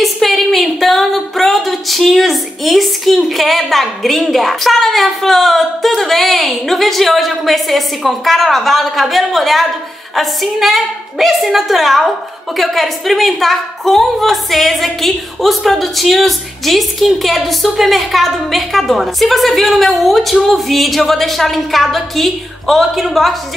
experimentando produtinhos skincare da gringa. Fala minha flor, tudo bem? No vídeo de hoje eu comecei assim com cara lavada, cabelo molhado, assim né, bem assim natural, porque eu quero experimentar com vocês aqui os produtinhos de skincare do supermercado Mercadona. Se você viu no meu último vídeo, eu vou deixar linkado aqui ou aqui no box de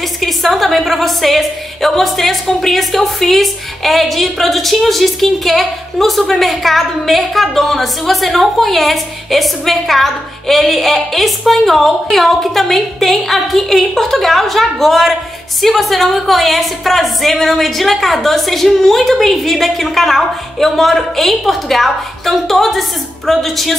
descrição também para vocês. Eu mostrei as comprinhas que eu fiz é, de produtinhos de skincare no supermercado Mercadona. Se você não conhece esse supermercado, ele é espanhol, espanhol que também tem aqui em Portugal já agora. Se você não me conhece, prazer, meu nome é Dila Cardoso, seja muito bem-vinda aqui no canal. Eu moro em Portugal, então todos esses produtinhos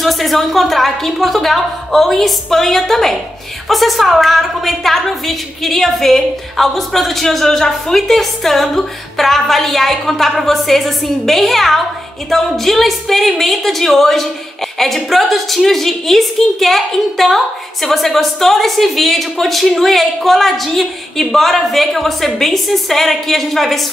vocês vão encontrar aqui em Portugal ou em Espanha também. Vocês falaram, comentaram no vídeo que queria ver alguns produtinhos eu já fui testando para avaliar e contar para vocês assim bem real. Então Dila Experimenta de hoje é de produtinhos de skincare. Então, se você gostou desse vídeo, continue aí coladinha e bora ver que eu vou ser bem sincera aqui. A gente vai ver se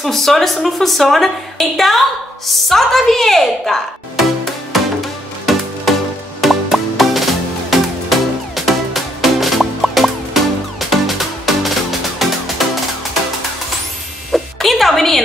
funciona ou se não funciona. Então, solta a vinheta!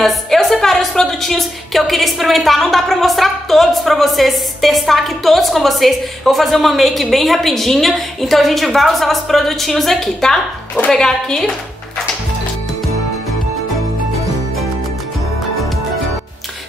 Meninas, eu separei os produtinhos que eu queria experimentar. Não dá pra mostrar todos pra vocês, testar aqui todos com vocês. Vou fazer uma make bem rapidinha, então a gente vai usar os produtinhos aqui, tá? Vou pegar aqui.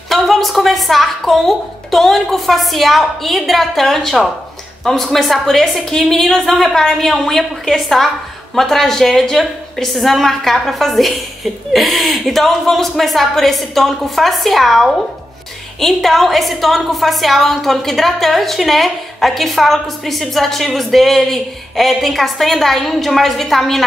Então vamos começar com o tônico facial hidratante, ó. Vamos começar por esse aqui. Meninas, não reparem a minha unha porque está uma tragédia, precisando marcar para fazer. então vamos começar por esse tônico facial. Então esse tônico facial é um tônico hidratante, né? Aqui fala que os princípios ativos dele é, tem castanha da índia, mais vitamina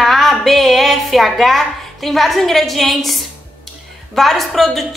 A, B, F, H, tem vários ingredientes vários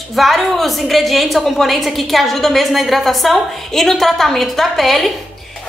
vários ingredientes ou componentes aqui que ajudam mesmo na hidratação e no tratamento da pele.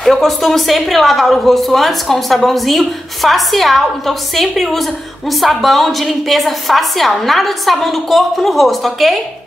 Eu costumo sempre lavar o rosto antes com um sabãozinho facial, então sempre usa um sabão de limpeza facial. Nada de sabão do corpo no rosto, ok?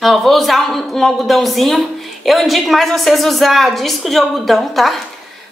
Ó, vou usar um, um algodãozinho. Eu indico mais vocês usar disco de algodão, tá?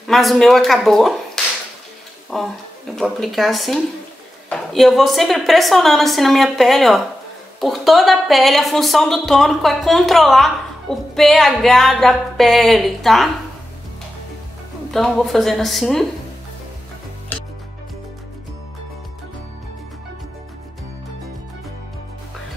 Mas o meu acabou. Ó, eu vou aplicar assim. E eu vou sempre pressionando assim na minha pele, ó. Por toda a pele, a função do tônico é controlar o pH da pele, tá? Então, vou fazendo assim.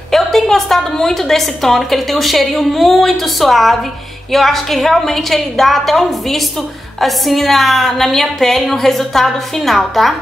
Eu tenho gostado muito desse tônico, ele tem um cheirinho muito suave e eu acho que realmente ele dá até um visto assim na, na minha pele no resultado final, tá?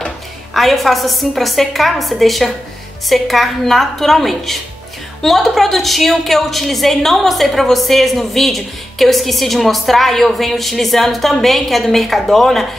Aí eu faço assim para secar, você deixa secar naturalmente. Um outro produtinho que eu utilizei, não mostrei pra vocês no vídeo, que eu esqueci de mostrar e eu venho utilizando também, que é do Mercadona,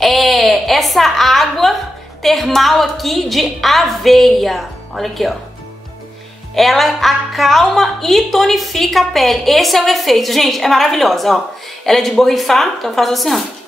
é essa água termal aqui de aveia. Olha aqui, ó. Ela acalma e tonifica a pele. Esse é o efeito, gente, é maravilhosa, ó. Ela é de borrifar, então eu faço assim, ó.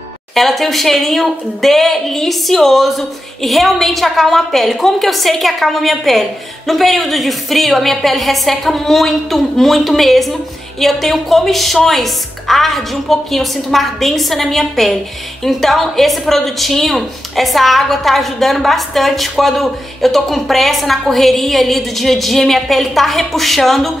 Ela tem um cheirinho delicioso e realmente acalma a pele. Como que eu sei que acalma a minha pele? No período de frio, a minha pele resseca muito, muito mesmo. E eu tenho comichões, arde um pouquinho, eu sinto uma ardência na minha pele. Então, esse produtinho, essa água tá ajudando bastante quando eu tô com pressa na correria ali do dia a dia, minha pele tá repuxando,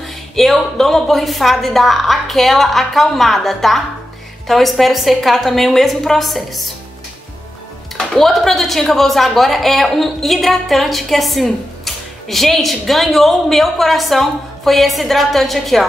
eu dou uma borrifada e dá aquela acalmada, tá? Então eu espero secar também o mesmo processo. O outro produtinho que eu vou usar agora é um hidratante que assim, gente, ganhou o meu coração. Foi esse hidratante aqui, ó.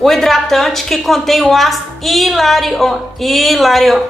O hidratante que contém o ácido hilarion, hilarion,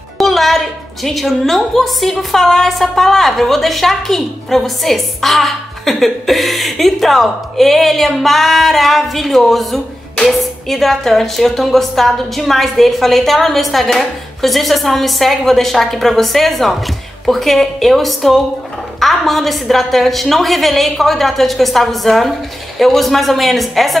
hilarion. Gente, eu não consigo falar essa palavra. Eu vou deixar aqui pra vocês. Ah! então, ele é maravilhoso esse hidratante. Eu tenho gostado demais dele. Falei até lá no Instagram. Inclusive, se você não me segue, vou deixar aqui pra vocês, ó. Porque eu estou amando esse hidratante. Não revelei qual hidratante que eu estava usando. Eu uso mais ou menos essa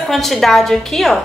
quantidade aqui, ó.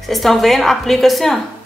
Vocês estão vendo? Aplico assim, ó.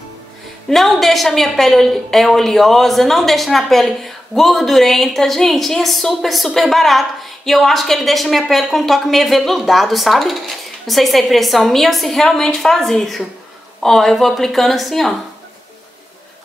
Não deixa a minha pele é oleosa, não deixa minha pele gordurenta. Gente, é super, super barato. E eu acho que ele deixa minha pele com um toque meio veludado, sabe? Não sei se é impressão minha ou se realmente faz isso. Ó, eu vou aplicando assim, ó.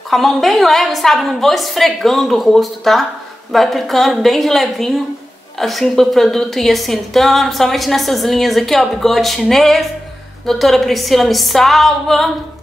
Com a mão bem leve, sabe? Não vou esfregando o rosto, tá? Vai aplicando bem de levinho, assim pro produto ir assentando. Somente nessas linhas aqui, ó, bigode chinês. Doutora Priscila me salva.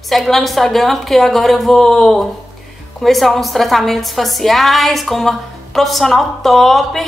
Segue lá no Instagram, porque agora eu vou começar uns tratamentos faciais com uma profissional top.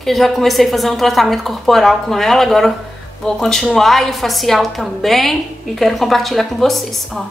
Que já comecei a fazer um tratamento corporal com ela, agora vou continuar e o facial também. E quero compartilhar com vocês, ó.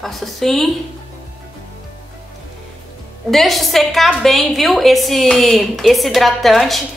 Passa assim. Deixa secar bem, viu? Esse, esse hidratante.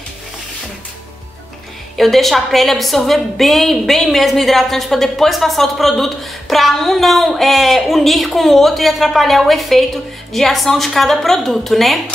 Eu deixo a pele absorver bem, bem mesmo hidratante para depois passar outro produto, para um não é, unir com o outro e atrapalhar o efeito de ação de cada produto, né?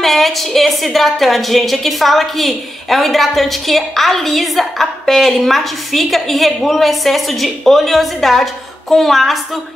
Promete esse hidratante, gente? Aqui fala que é um hidratante que alisa a pele, matifica e regula o excesso de oleosidade com ácido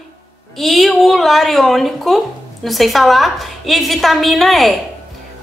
hialurônico, não sei falar, e vitamina E.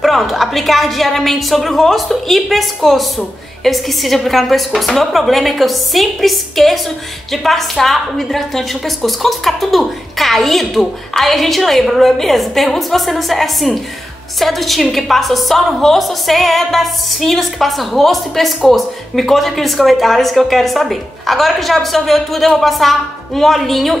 Pronto, aplicar diariamente sobre o rosto e pescoço. Eu esqueci de aplicar no pescoço. Meu problema é que eu sempre esqueço de passar o hidratante no pescoço. Quando ficar tudo caído, aí a gente lembra, não é mesmo? Pergunta se você não é assim. Você é do time que passa só no rosto ou você é das finas que passa rosto e pescoço? Me conta aqui nos comentários que eu quero saber. Agora que já absorveu tudo, eu vou passar um olhinho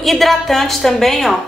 hidratante também, ó.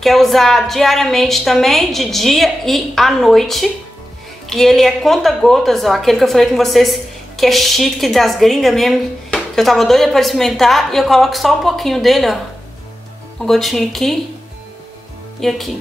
Que é usar diariamente também, de dia e à noite. E ele é conta-gotas, ó. Aquele que eu falei com vocês que é chique das gringas mesmo, que eu tava doida para experimentar, e eu coloco só um pouquinho dele, ó. Um gotinho aqui e aqui.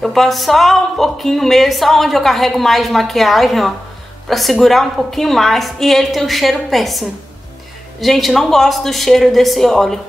Eu passo só um pouquinho mesmo, só onde eu carrego mais maquiagem, ó, pra segurar um pouquinho mais, e ele tem um cheiro péssimo. Gente, não gosto do cheiro desse óleo.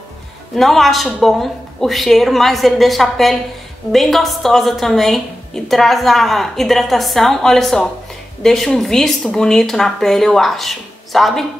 Não acho bom o cheiro, mas ele deixa a pele bem gostosa também e traz a hidratação. Olha só, deixa um visto bonito na pele, eu acho, sabe?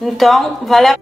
Então, vale a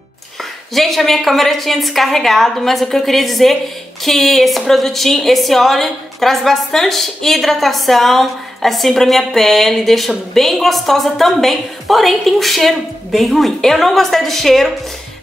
Gente, a minha câmera tinha descarregado, mas o que eu queria dizer é que esse produtinho, esse óleo, traz bastante hidratação, assim, pra minha pele, deixa bem gostosa também, porém tem um cheiro bem ruim. Eu não gostei do cheiro,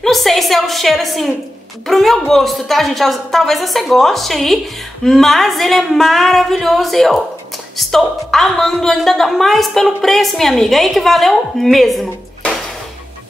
não sei se é o cheiro, assim, pro meu gosto, tá, gente? Talvez você goste aí, mas ele é maravilhoso e eu Estou amando ainda mais pelo preço, minha amiga. Aí que valeu mesmo.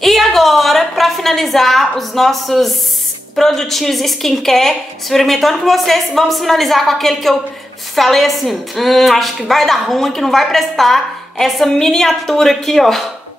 E agora, para finalizar os nossos produtinhos skincare, experimentando com vocês, vamos finalizar com aquele que eu falei assim, hum, acho que vai dar ruim, que não vai prestar. Essa miniatura aqui, ó.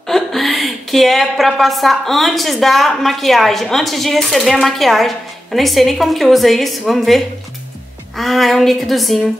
que é para passar antes da maquiagem, antes de receber a maquiagem. Eu nem sei nem como que usa isso, vamos ver. Ah, é um líquidozinho.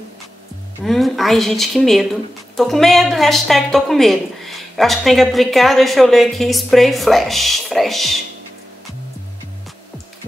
Hum, ai, gente, que medo. Tô com medo, hashtag tô com medo. Eu acho que tem que aplicar, deixa eu ler aqui, spray flash, fresh.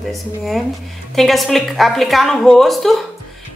10 ml. Tem que aplicar no rosto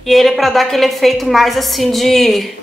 e ele é pra dar aquele efeito mais assim de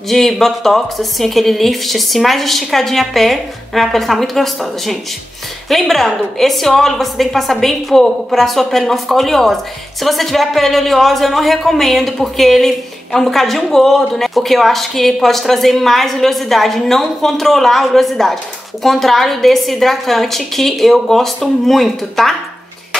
de botox, assim, aquele lift, assim, mais esticadinha a. A minha pele tá muito gostosa, gente. Lembrando, esse óleo você tem que passar bem pouco para a sua pele não ficar oleosa. Se você tiver a pele oleosa, eu não recomendo, porque ele é um bocadinho gordo, né? Porque eu acho que pode trazer mais oleosidade, não controlar a oleosidade. O contrário desse hidratante que eu gosto muito, tá?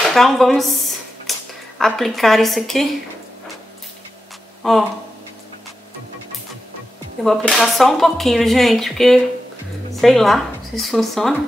Então vamos aplicar isso aqui. Ó. Eu vou aplicar só um pouquinho, gente, porque sei lá se isso funciona.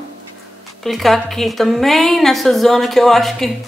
Aplicar aqui também, nessa zona que eu acho que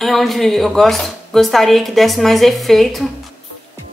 é onde eu gosto, gostaria que desse mais efeito.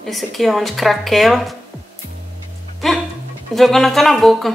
Esse aqui é onde craquela. Hum, jogando até na boca.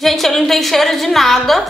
Gente, ele não tem cheiro de nada,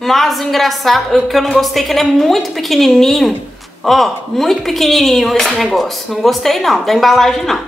mas engraçado, o que eu não gostei é que ele é muito pequenininho. Ó, muito pequenininho esse negócio. Não gostei não, da embalagem não.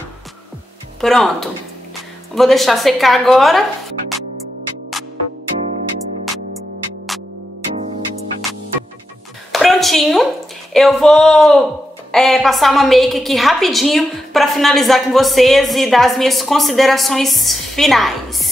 Pronto. Vou deixar secar agora. Prontinho. Eu vou é, passar uma make aqui rapidinho para finalizar com vocês e dar as minhas considerações finais.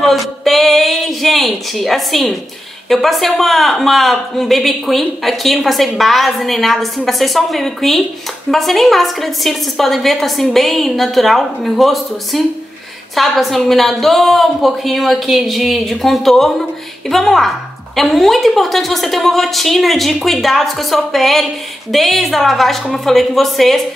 Voltei, gente. Assim, eu passei uma, uma, um baby queen aqui, não passei base nem nada, assim, passei só um baby queen. Não passei nem máscara de cílios, vocês podem ver, tá assim, bem natural meu rosto, assim. Sabe, passei um iluminador, um pouquinho aqui de, de contorno. E vamos lá. É muito importante você ter uma rotina de cuidados com a sua pele, desde a lavagem, como eu falei com vocês,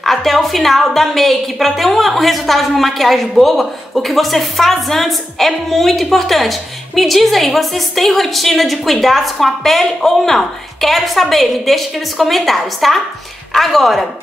até o final da make. Para ter uma, um resultado de uma maquiagem boa, o que você faz antes é muito importante. Me diz aí, vocês têm rotina de cuidados com a pele ou não? Quero saber, me deixa aqui nos comentários, tá? Agora,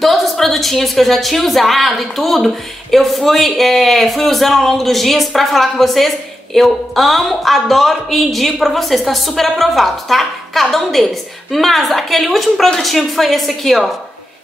todos os produtinhos que eu já tinha usado e tudo, eu fui, é, fui usando ao longo dos dias para falar com vocês eu amo, adoro e indico pra vocês. Tá super aprovado, tá? Cada um deles. Mas aquele último produtinho que foi esse aqui, ó.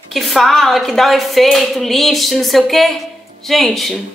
Que fala, que dá o efeito, lift, não sei o que. Gente,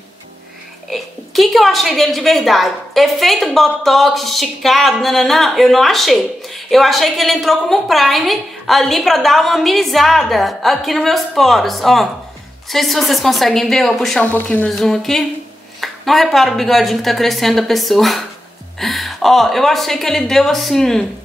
o que, que eu achei dele de verdade? Efeito botox esticado, nananã, eu não achei. Eu achei que ele entrou como primer ali pra dar uma amenizada aqui nos meus poros, ó. Não sei se vocês conseguem ver, eu vou puxar um pouquinho no zoom aqui. Não repara o bigodinho que tá crescendo da pessoa. Ó, eu achei que ele deu assim...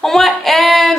Uma, é,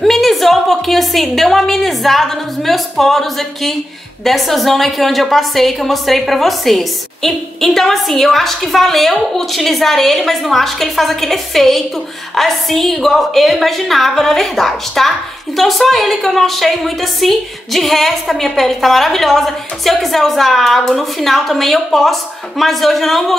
minizou um pouquinho assim, deu uma amenizada nos meus poros aqui dessa zona aqui onde eu passei que eu mostrei pra vocês. Então assim, eu acho que valeu utilizar ele, mas não acho que ele faz aquele efeito assim, igual eu imaginava na verdade, tá? Então só ele que eu não achei muito assim, de resto a minha pele tá maravilhosa. Se eu quiser usar água no final também eu posso, mas hoje eu não vou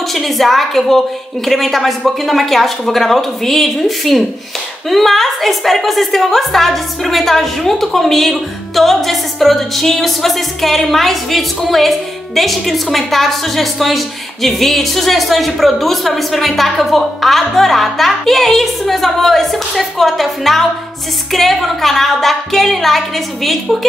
utilizar, que eu vou incrementar mais um pouquinho da maquiagem, que eu vou gravar outro vídeo, enfim. Mas eu espero que vocês tenham gostado de experimentar junto comigo todos esses produtinhos. Se vocês querem mais vídeos como esse, deixe aqui nos comentários sugestões de vídeos, sugestões de produtos para me experimentar que eu vou adorar, tá? E é isso, meus amores. Se você ficou até o final, se inscreva no canal, dá aquele like nesse vídeo, porque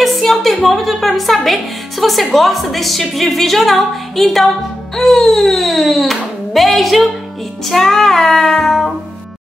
assim é o termômetro para me saber se você gosta desse tipo de vídeo ou não. Então, um beijo e tchau!